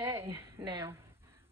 Hey, now,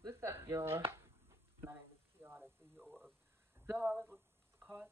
what's up, y'all? My name is Kiana, CEO of Zahara Cosmetics.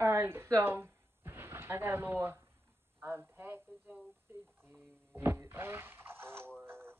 Alright, so, I got a little um, unpackaging to do. Um, of course.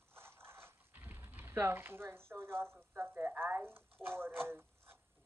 So, I'm going to show y'all some stuff that I ordered.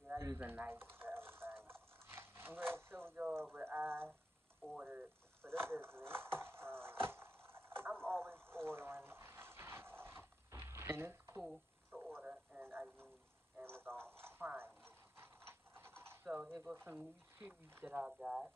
Yeah, I use a knife for everything. I'm going to show y'all what I ordered for the business. Um, I'm always ordering, and it's cool to order, and I use Amazon Prime. So here goes some new shoes that I got.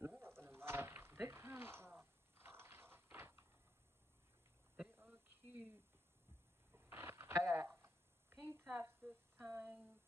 Let me open them up. They kind of, uh, they are cute. I got pink tops this time.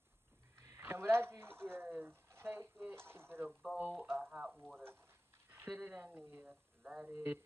And what I do is take it to get a bowl of hot water, sit it in there, let it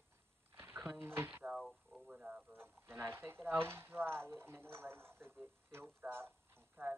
clean itself or whatever. Then I take it out, dry it, and then it's ready to get filled up. Okay.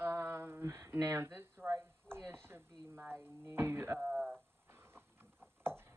Um. Now this right here should be my new uh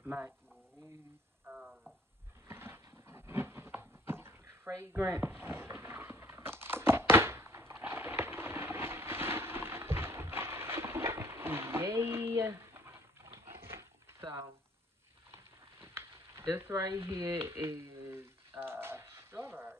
my new um fragrance Yay. So, this right here is uh, strawberry.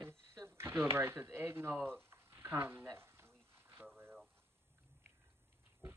It should be strawberry because eggnog come next week for real.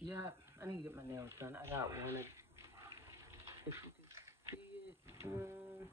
Yeah, I need to get my nails done. I got one. If you can see it. Mm,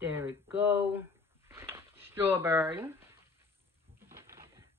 there we go. Strawberry.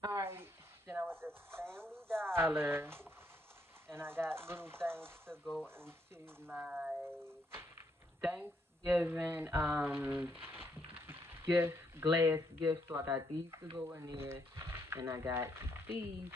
Alright, then I went to Family Dollar and I got little things to go into my Thanksgiving um gift glass gift. So I got these to go in there and I got these.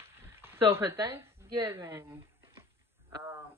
So for Thanksgiving, um,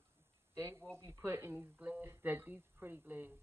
they will be put in these glass that these pretty glass.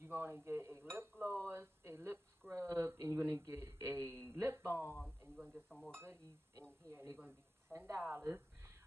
You're gonna get a lip gloss, a lip scrub, and you're gonna get a lip balm, and you're gonna get some more goodies in here, and they're gonna be ten dollars.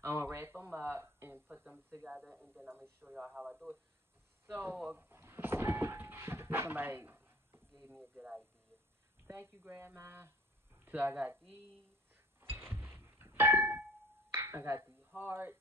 I'm gonna wrap them up and put them together, and then I'm gonna show y'all how I do it. So somebody gave me a good idea. Thank you, Grandma. So I got these. I got the hearts.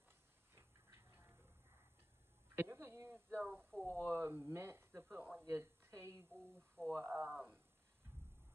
And you can use them for mints to put on your table for um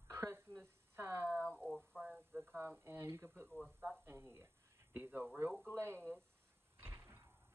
Christmas time or friends to come in, you can put little stuff in here. These are real glass.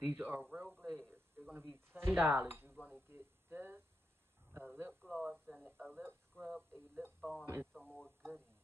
These are real glass. They're gonna be ten dollars. You're gonna get this, a lip gloss and a lip scrub, a lip balm, and some more goodies.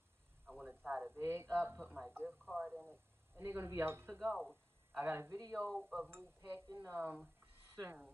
I'm gonna tie the bag up, put my gift card in it, and they're gonna be out to go. I got a video of me packing them soon.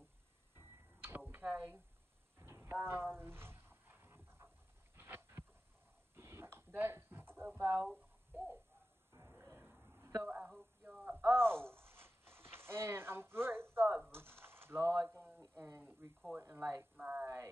Okay. Um that's about it. So I hope y'all. Oh, and I'm to start vlogging and recording like my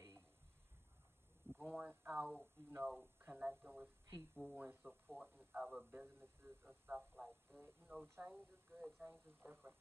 going out, you know, connecting with people and supporting other businesses and stuff like that. You know, change is good. Change is different.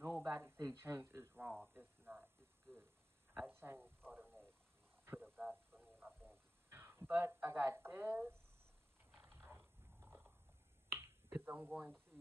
Nobody say change is wrong. It's not. It's good. I change automatically for the best for me and my family. But I got this because I'm going to,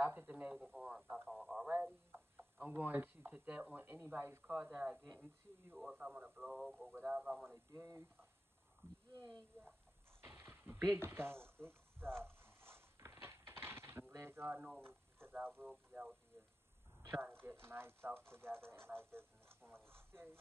I put the magnet on phone already. I'm going to put that on anybody's car that I get into, or if I want to blog or whatever I want to do. Yeah. Big thing, big stuff. I'm glad y'all know me because I will be out there trying to get myself together and my business going too.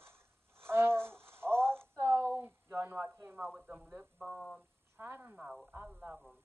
Um, also, y'all know I came out with them lip balms. Try them out. I love them.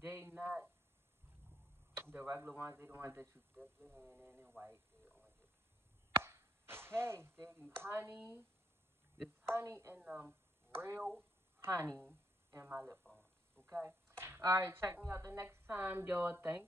They not the regular ones, they the ones that you dip your hand in and wipe your. Okay, be honey. This honey and um real honey in my lip balm. Okay. All right, check me out the next time, y'all. Thank